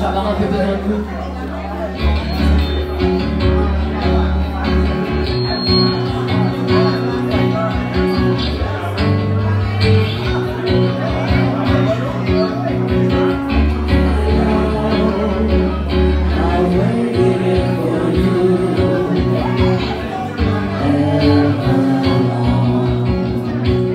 Já on a.